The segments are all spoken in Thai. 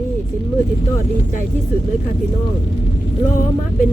นี้เป็นมือที่ต่อดีใจที่สุดเลยค่ะพี่น้องรอมาเป็น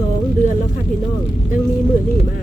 สองเดือนแล้วค่ะพี่น้องยังมีมือนี่มา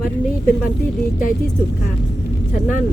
วันนี้เป็นวันที่ดีใจที่สุดค่ะ ฉะนั้น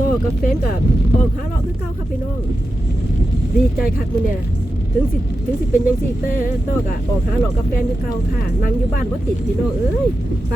ต่อกับแฟนกับออกหาเลาะคือเก้าค่ะพี่น้อง ดีใจคักมือเนี่ยถึงสิถึงสิเป็นยังสิแต่ต่อกะออกหาเลาะกับแฟนคือเก่าค่ะนั่งอยู่บ้านว่าติดพี่น้องเอ้ยไป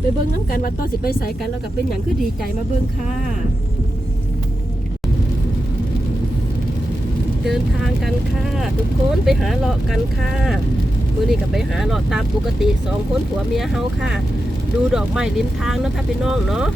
ไปเบิ้งน้ำกันว่าต่อสิไปใส่กันแล้วกับเป็นอย่างคือดีใจมาเบิ้งค่ะ เดินทางกันค่ะทุกคนไปหาเลาะกันค่ะมือนี้ก็ไปหาเลาะตามปกติสองคนผัวเมียเฮาค่ะ ดูดอกไม้ริมทางเนาะค่ะพี่น้องเนาะ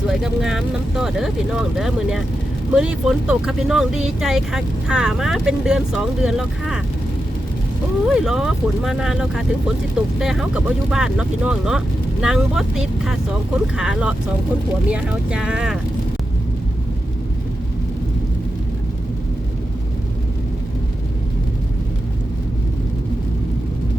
สวยๆงามๆน้ำต่อเด้อพี่น้องเด้อมือเนี้ยมือนี้ฝนตกค่ะพี่น้องดีใจค่ะถ่ามาเป็นเดือนสองเดือนแล้วค่ะโอ้ยรอฝนมานานแล้วค่ะ ถึงฝนสิตกแต่เฮากับอายู่บ้านเนาะพี่น้องเนาะนั่งบ่ติดค่ะสองคนขาเลาะสองคนผัวเมียเฮาจ้า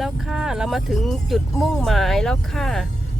แล้วค่ะ เรามาถึงจุดมุ่งหมายแล้วค่ะ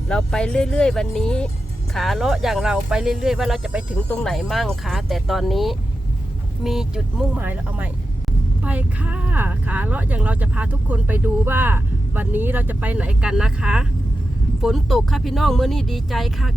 เราไปเรื่อย ๆ วันนี้ ขาเลาะอย่างเราไปเรื่อย ๆ ว่าเราจะไปถึงตรงไหนมั่งคะแต่ตอนนี้มีจุดมุ่งหมายแล้วเอาใหม่ ไปค่ะขาเลาะอย่างเราจะพาทุกคนไปดูว่า วันนี้เราจะไปไหนกันนะคะ ฝนตกค่ะพี่น้องเมื่อนี้ดีใจค่ะ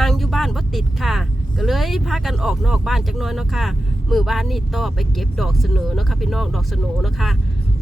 นางอยู่บ้านว่าติดค่ะ ก็เลยพากันออกนอกบ้านจักน้อยเนาะค่ะมือบ้านนี่ต่อไปเก็บดอกเสนอเนาะค่ะพี่น้องดอกเสนอเนาะค่ะ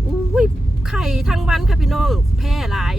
อุ้ย ไข่ทั้งวันค่ะพี่น้องแพร่หลาย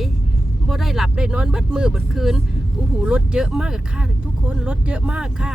บ่ได้หลับได้นอนบัดมือบัดคืนโอ้โหรถเยอะมากค่ะ ทุกคนรถเยอะมากค่ะ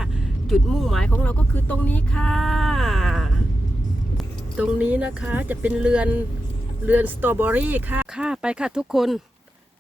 จุดมุ่งหมายของเราก็คือตรงนี้ค่ะ ตรงนี้นะคะจะเป็นเรือนเรือนสตรอเบอรี่ค่ะค่ะไปค่ะทุกคน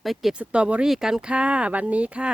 ไปเก็บสตรอเบอรี่กันค่ะวันนี้ค่ะ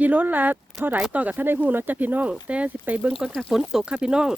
กิโลละเท่าไหร่ต่อกับท่านได้หูเนาะจ้ะพี่น้อง แต่สิไปเบิ้งก่อนค่ะฝนตกค่ะพี่น้อง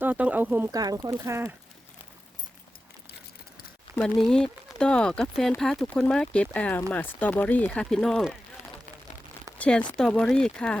ต่อต้องเอาโฮมกลางค่อนค่ะ วันนี้ต่อกับแฟนพาทุกคนมาเก็บอ่าหมากสตรอเบอรี่ค่ะพี่น้องแชนสตรอเบอรี่ค่ะ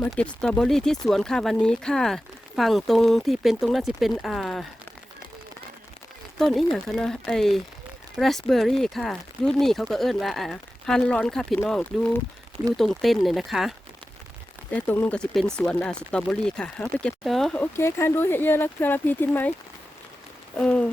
มาเก็บสตรอเบอรี่ที่สวนค่ะวันนี้ค่ะ ฝั่งตรงที่เป็นตรงนั้นจะเป็นอ่าต้นอีหยังคะนะไอราสเบอร์รี่ค่ะยูนี่เขาก็เอิ้นว่าอ่าฮันร้อนค่ะพี่น้องดูอยู่ตรงเต้นเนี่ยนะคะ แต่ตรงนู้นก็จะเป็นสวนอ่าสตรอเบอรี่ค่ะเอาไปเก็บเออโอเคค่ะดูเยอะๆแล้วเพื่อลพีทินไหมเออ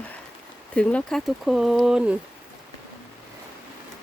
ถึงแล้วค่ะทุกคน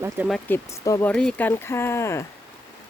เราจะมาเก็บสตรอเบอรี่กันค่ะ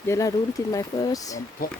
เดี๋ยวเรารุ้นทินไหม first En pop.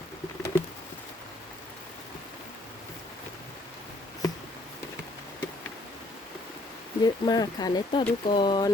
เยอะมากค่ะในต่อดูก่อน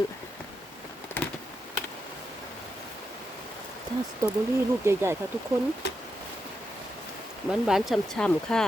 ถ้าสตรอเบอรี่ลูกใหญ่ ๆ ค่ะทุกคน หวานหวานๆฉ่ำๆค่ะ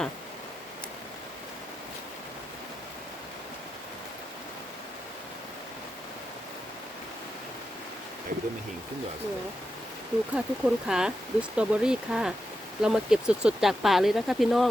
Hebben we een hing toen ดูค่ะทุกคนค่ะดูสตรอเบอรี่ค่ะ เรามาเก็บสดๆจากป่าเลยนะคะพี่น้อง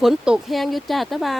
ฝนตกแห้งอยู่จ้าแตะบา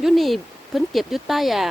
อยู่นี่เพิ่นเก็บอยู่ใต้อ่า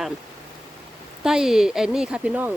ใต้ไอ้นี่ค่ะพี่น้อง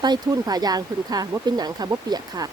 ใต้ทุ่นผายางเพิ่นค่ะว่าเป็นหยังค่ะว่าเปียกค่ะ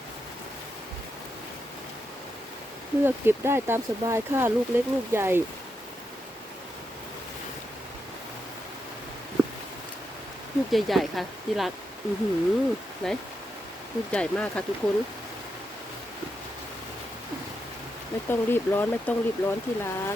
เลือกเก็บได้ตามสบายค่ะลูกเล็กลูกใหญ่ ลูกใหญ่ๆค่ะ ที่รัก อือหือไหนลูกใหญ่มากค่ะทุกคน ไม่ต้องรีบร้อนไม่ต้องรีบร้อนที่รัก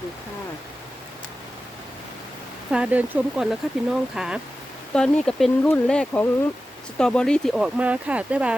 ดูค่ะพาเดินชมก่อนนะคะพี่น้องค่ะ ตอนนี้ก็เป็นรุ่นแรกของ สตรอเบอรี่ที่ออกมาค่ะ แต่ว่า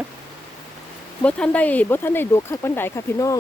บท่านได้บท่านได้ดูคักปันไดค่ะพี่น้อง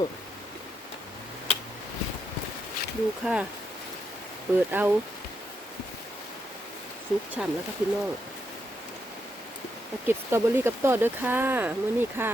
ดูค่ะ เปิดเอาซุปฉ่ำแล้วค่ะพี่น้องมาเก็บสตรอเบอรี่กับต่อเด้อค่ะมื่อนี้ค่ะ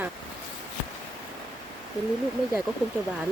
วันนี้ลูกไม่ใหญ่ก็คงจะหวาน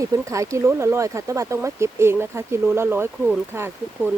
นี่เพิ่นขายกิโลละร้อยค่ะ แต่ว่าต้องมาเก็บเองนะคะ กิโลละร้อยโครนค่ะ ทุกคน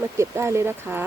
มาเก็บได้เลยนะคะ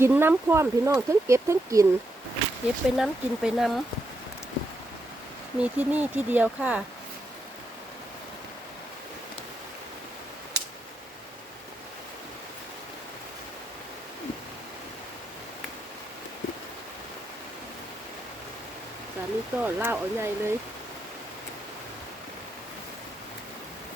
กินน้ำพร้อมพี่น้องทั้งเก็บทั้งกิน เก็บไปน้ำกินไปน้ำมีที่นี่ที่เดียวค่ะสามีก็เล่าเอาใหญ่เลย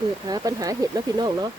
เปิดหาปัญหาเห็ดแล้วพี่น้องเนาะ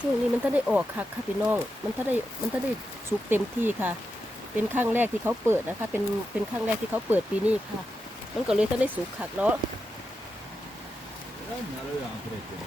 ช่วงนี้มันถ้าได้ออกค่ะค่ะพี่น้อง มันถ้าได้มันถ้าได้สุกเต็มที่ค่ะ เป็นครั้งแรกที่เขาเปิดนะคะ เป็นเป็นครั้งแรกที่เขาเปิดปีนี้ค่ะ มันก็เลยถ้าได้สุกขักเนาะ Regnar det redan på riktigt?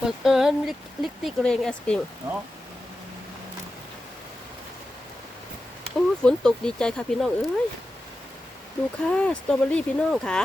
ก็เออลิกลิกติกเรงแอสกิง Ja. โอ้ยฝนตกดีใจค่ะพี่น้องเอ้ย ดูค่ะสตรอเบอรี่พี่น้องค่ะ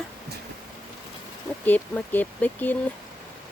มาเก็บมาเก็บไปกิน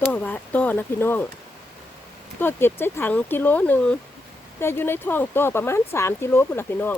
ต้อวะต้อนะพี่น้องต้อเก็บใส่ถังกิโลหนึ่งแต่อยู่ในท้องต้อประมาณสามกิโลพุ่นละพี่น้อง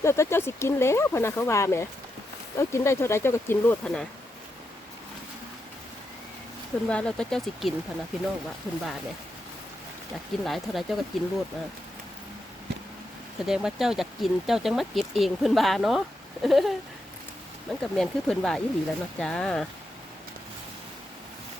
แต่เจ้าสิกินแล้วพะนะเขาว่าแหม่เจ้ากินได้เท่าไรเจ้าก็กินรวดพะนะเพิ่นว่าแล้วแต่เจ้าสิกินพะนะพี่น้องว่าเพิ่นว่าเนี่ยอยากกินหลายเท่าไรเจ้าก็กินรวดมา แสดงว่าเจ้าอยากกินเจ้าจังมาเก็บเองเพิ่นว่าเนาะมันกับแมนคือเพิ่นว่าอีหลีแล้วเนาะจ้า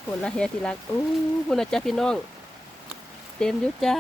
ผลละเฮที่รักอู้พุ่นนะจ้าพี่น้อง เต็มอยู่จ้า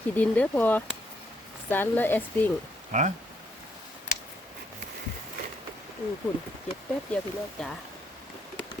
ขี้ดินเด้อพอสันและเอสปิง Hä? อือพุ่นเก็บแป๊บเดียวพี่น้องจ๋า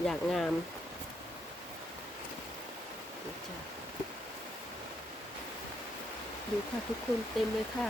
อยากงาม จ้ะดูค่ะทุกคนเต็มเลยค่ะ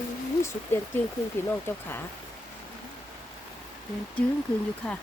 อุ้ยสุดแดงจึงคืนพี่น้องเจ้าขาแดงจึงคืนอยู่ค่ะ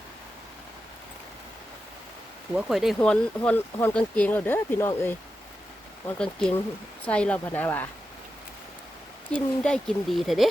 หัวข่อยได้ฮอนฮอนฮอนกางเกงเราเด้อพี่น้องเอ้ยฮอนกางเกงใส่เราพะนาว่ากินได้กินดีเถอะเด้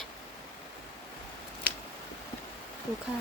ดูค่ะ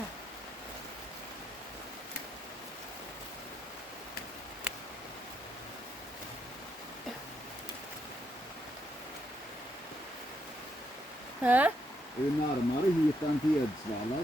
Ha? Det är ju närmare hit än till Edsvalla.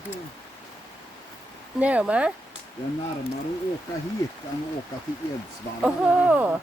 Närmare? Det är närmare att åka hit än att åka till Edsvalla. Oho.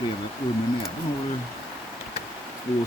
där vi åker. Under näven har du två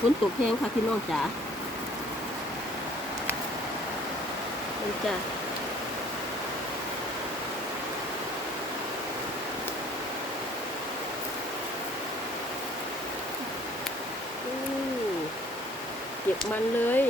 ฝนตกแห้งค่ะพี่น้องจ๋านี่จ้ะอู้เก็บมันเลย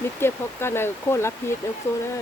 มีเก็บพกกันนะโค่นรับพีดเอลโซน่า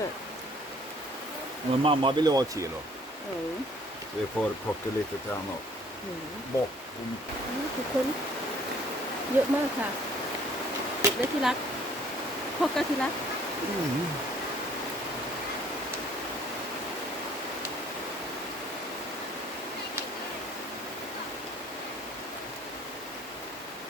Men mamma vill ha ett kilo. อ๋อ Så vi får plocka lite till henne också. หือ Bort. นี่ทุกคน เยอะมากค่ะเก็บได้ที่รักพกกันที่รัก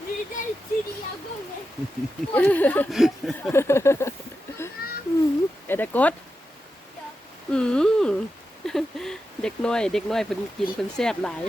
Vi är där tre gånger. เอเดกดอืมเด็กน้อย เด็กน้อยเพิ่นกินเพิ่นแซ่บหลาย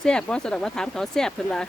แซ่บว่าสำหรับว่าถามเขาแซ่บเพิ่นว่า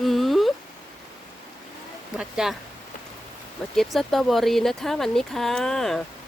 อืมมาจ้ะมาเก็บสตรอเบอรี่นะคะ วันนี้ค่ะ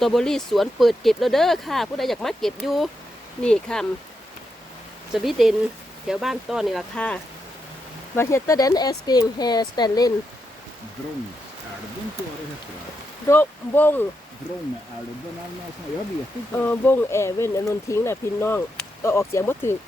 ตรอเบอรี่สวนเปิดเก็บแล้วเด้อค่ะ ผู้ใดอยากมาเก็บอยู่ นี่ค่ะ สวีเดนแถวบ้านต้อนนี่ล่ะค่ะ Vad heter den älskling här ställen? Brångsälven tror jag det heter. Ro- Vång, Brångälven eller något sånt. Jag vet inte. เออวงแอเว่นอนนทิ้งนะพี่น้องก็ออกเสียงบ่ถูก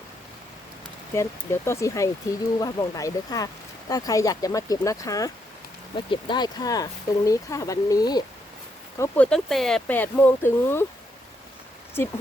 แฟนเดี๋ยวต่อสิให้ทีอยู่ว่าบ่งไหนเด้อค่ะ ถ้าใครอยากจะมาเก็บนะคะ มาเก็บได้ค่ะ ตรงนี้ค่ะวันนี้ เขาเปิดตั้งแต่8โมงถึง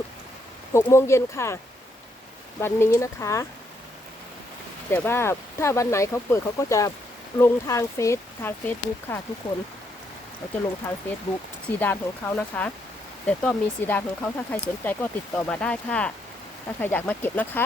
16โมงเย็นค่ะ วันนี้นะคะ แต่ว่าถ้าวันไหนเขาเปิดเขาก็จะลงทางเฟซทางเฟซบุ๊กค่ะทุกคนเราจะลงทางเฟซบุ๊กซีดานของเขานะคะ แต่ต้องมีสีดานของเขาถ้าใครสนใจก็ติดต่อมาได้ค่ะ ถ้าใครอยากมาเก็บนะคะ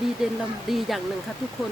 วีเดนเราดีอย่างหนึ่งค่ะทุกคน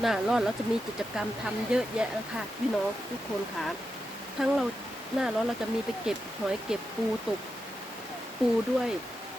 หน้ารอนเราจะมีกิจกรรมทำเยอะแยะแล้วค่ะพี่น้องทุกคนค่ะทั้งเราหน้าร้อนเราจะมีไปเก็บหอยเก็บปูตกปูด้วย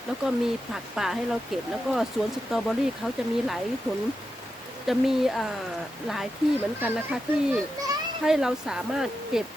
แล้วก็มีผักป่าให้เราเก็บ แล้วก็สวนสตรอเบอรี่เขาจะมีหลายผลจะมีอ่าหลายที่เหมือนกันนะคะที่ให้เราสามารถเก็บ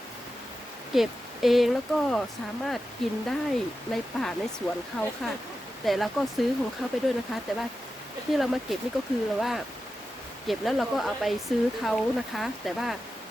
เก็บเองแล้วก็สามารถกินได้ในป่าในสวนเขาค่ะ แต่เราก็ซื้อของเขาไปด้วยนะคะ แต่ว่า ที่เรามาเก็บนี่ก็คือเราว่า เก็บแล้วเราก็เอาไปซื้อเขานะคะ แต่ว่า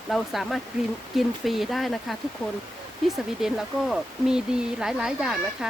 เราสามารถกินกินฟรีได้นะคะ ทุกคนที่สวีเดนเราก็มีดีหลายๆอย่างนะคะ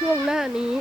ช่วงหน้านี้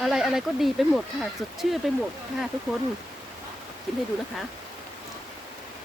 อะไรอะไรก็ดีไปหมดค่ะสดชื่นไปหมดค่ะทุกคนชิมให้ดูนะคะ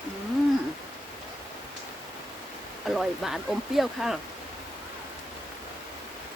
อืมอร่อยหวานอมเปรี้ยวค่ะ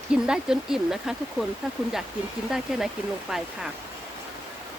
กินได้จนอิ่มนะคะ ทุกคนถ้าคุณอยากกินกินได้แค่ไหนกินลงไปค่ะ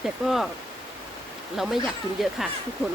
แต่ก็เราไม่อยากกินเยอะค่ะ ทุกคน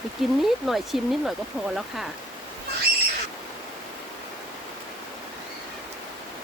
ไปกินนิดหน่อยชิมนิดหน่อยก็พอแล้วค่ะ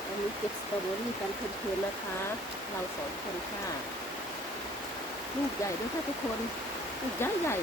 อันนี้เก็บสตรอเบอรี่กันเพลินๆนะคะ เราสองคนค่ะลูกใหญ่ด้วยค่ะทุกคนลูกใหญ่ใหญ่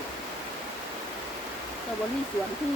สตรอเบอรี่สวนที่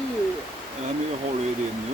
Ja, men jag håller ju det nu.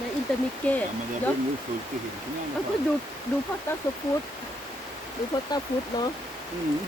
ในอินเตอร์มิเก้ Ja, men det เดี๋ยว blir nog fullt i hinken i แล้ alla วก็ fall. ดูดูพอตตาสฟูดดูพอตตาฟูดเนาะ Mm.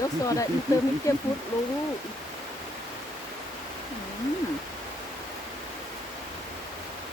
ยกโซดาอินเตอร์มิเก้ฟูดลุงอืม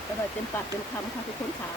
อร่อยเต็มปากเต็มคำค่ะทุกคนขา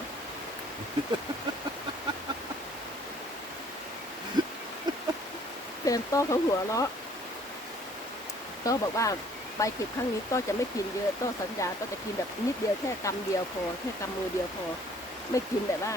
แฟนต้อเขาหัวเราะต้อบอกว่าไปเก็บครั้งนี้ต้อจะไม่กินเยอะต้อสัญญาต้อจะกินแบบนิดเดียวแค่กำเดียวพอแค่กำมือเดียวพอ ไม่กินแบบว่า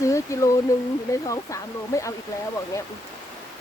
ซื้อกิโลหนึ่งอยู่ในท้องสามโลไม่เอาอีกแล้วบอกเนี้ย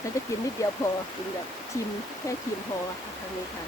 ฉันจะกินนิดเดียวพอกินแบบชิมแค่ชิมพอค่ะครั้งนี้ค่ะ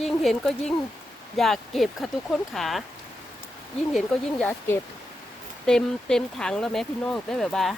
ยิ่งเห็นก็ยิ่ง อยากเก็บค่ะทุกคนขา ยิ่งเห็นก็ยิ่งอยากเก็บ เต็มเต็มถังแล้วแม่พี่น้องได้แบบว่า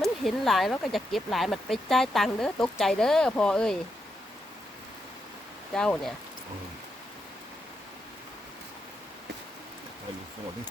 มันเห็นหลายแล้วก็อยากเก็บหลายมันไปจ่ายตังค์เด้อตกใจเด้อพอเอ้ย เจ้าเนี่ย Ja, väldigt farligt.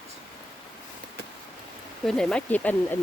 เพื่อนไหนมาเก็บอันอัน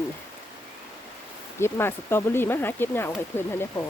เก็บมาสตรอเบอรี่มาหาเก็บเหงาให้เพื่อนทันได้พอ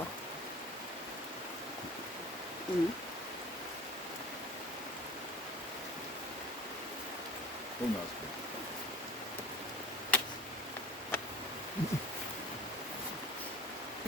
อืม Kom nu älskling.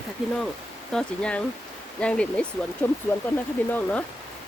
ค่ะพี่น้องต่อสิยางยางเด็ดในสวนชมสวนก่อนนะคะพี่น้องเนาะ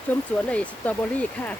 ชมสวนในสตรอเบอรี่ค่ะ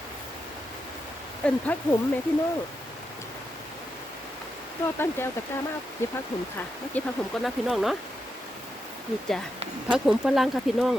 เอินพักผมแม่พี่น้องก็ตั้งใจเอาตะกร้ามาเก็บพักผมค่ะเมาเก็บพักผมก่อนนะพี่น้องเนาะนี่จ้ะพักผมฝรั่งค่ะพี่น้อง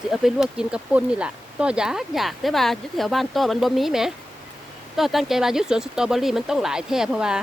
สิเอาไปลวกกินกับป่นนี่แหละต่ออยากอยากได้ว่าอยู่แถวบ้านต่อมันบ่มีไหม ต่อตั้งใจว่ายุสวนสตรอเบอรี่มันต้องหลายแท่เพราะว่า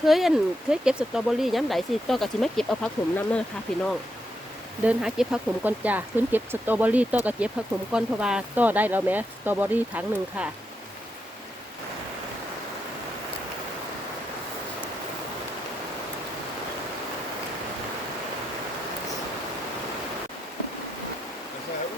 เคยอันเคยเก็บสตรอเบอรี่ย้ำไหลสิต่อกับสิมาเก็บเอาผักขมน้ำเนอค่ะพี่น้อง เดินหาเก็บผักขมก่อนจ้าเพิ่นเก็บสตรอเบอรี่ต่อกับเก็บผักขมก่อนเพราะว่าต่อได้แล้วแหม่สตรอเบอรี่ถังหนึ่งค่ะ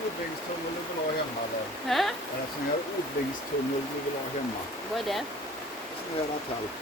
odlingstunnel du vill ha hemma eller? ฮะ Är det en sån här odlingstunnel du vill ha hemma? ว่าเด้ Sån här tält.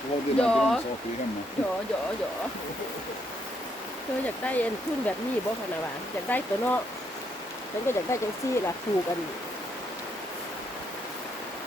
Du har dina Ja. grönsaker hemma. หยอหยอหยอเธออยากได้เอ็นทุนแบบนี้บ่คะนะว่าอยากได้ตัวเนาะฉันก็อยากได้จังซี่ล่ะปลูกกัน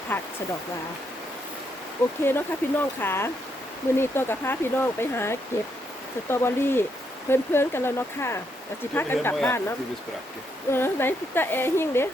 ผักสะดอกว่าโอเคเนาะค่ะพี่น้องขามื้อนี้ตัวกับพาพี่น้องไปหาเก็บสตรอเบอรี่ เพื่อนๆกันแล้วเนาะค่ะก็สิพากันกลับบ้านเนาะ Till vi spräcker. เออไหนพิตาแอร์หิ้งเด้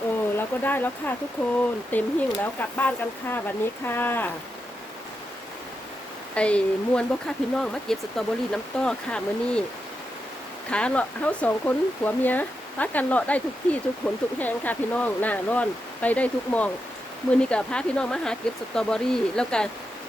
โอ้เราก็ได้แล้วค่ะทุกคนเต็มหิ้งแล้วกลับบ้านกันค่ะวันนี้ค่ะ ไอ้มวนบ่ค่ะพี่น้องมาเก็บสตรอเบอรี่น้ำต้อค่ะมื้อนี้ขาเลาะเฮาสองคนผัวเมียพากันเลาะได้ทุกที่ทุกขนทุกแห่งค่ะพี่น้องหน้าร้อนไปได้ทุกหมองมื้อนี้ก็พาพี่น้องมาหาเก็บสตรอเบอรี่แล้วก็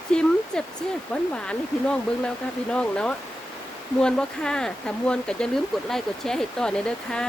ชิมเจ็บแซ่บหวานๆให้พี่น้องเบิ่งแล้วค่ะพี่น้องเนาะ มวนบ่ค่ะถ้ามวนก็อย่าลืมกดไลค์กดแชร์ให้ต่อในเด้อค่ะ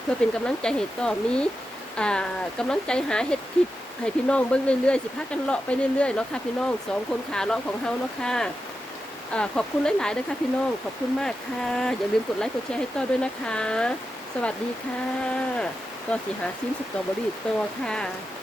เพื่อเป็นกำลังใจให้ต่อมีอ่ากำลังใจหาเฮ็ดคลิปให้พี่น้องเบิ่งเรื่อยๆสิพากันเลาะไปเรื่อยๆเนาะค่ะพี่น้องสองคนขาเลาะของเฮาเนาะค่ะขอบคุณหลายๆเด้อค่ะพี่น้อง ขอบคุณมากค่ะ อย่าลืมกดไลค์กดแชร์ให้ต่อด้วยนะคะ สวัสดีค่ะต่อสิหาซิมสตรอเบอรี่ต่อค่ะ